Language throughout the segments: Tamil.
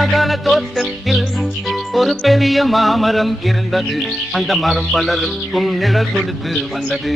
அழகான தோட்டத்தில் ஒரு பெரிய மாமரம் இருந்தது. அந்த மரம் பலருக்கும் நிழல் கொடுத்து வந்தது.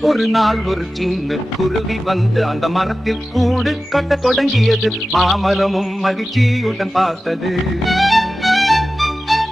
ஒரு நாள் ஒரு சின்ன குருவி வந்து அந்த மரத்தில் கூடு கட்ட தொடங்கியது. மாமரமும் மகிழ்ச்சியுடன் பார்த்தது.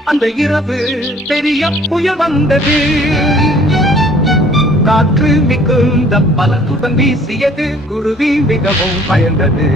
அந்த இரவு பெரிய புயல் வந்தது. காற்று மிகுந்த பலத்துடன் வீசியது. குருவி மிகவும் பயந்தது.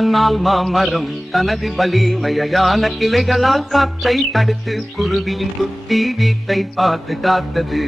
ஆனால் மாமரம் தனது வலிமையான கிளைகளால் காற்றை தடுத்து குருவியின் குட்டி வீட்டை பார்த்து காத்தது.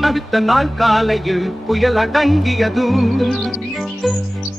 அடுத்த நாள் காலையில் புயல் அடங்கியதும்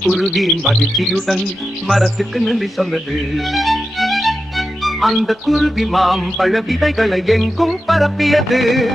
குருவி மகிழ்ச்சியுடன் மரத்துக்கு நன்றி சொன்னது. அந்த குருவி மாம்பழ விதைகளை எங்கும் பரப்பியது.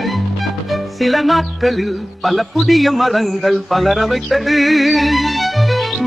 சில நாட்களில் பல புதிய மரங்கள் பலர வைத்தது.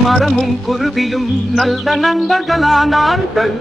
மரமும் குருவியும் நல்ல நண்பர்களானார்கள்.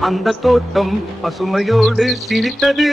அந்த தோட்டம் பசுமையோடு சிரித்தது.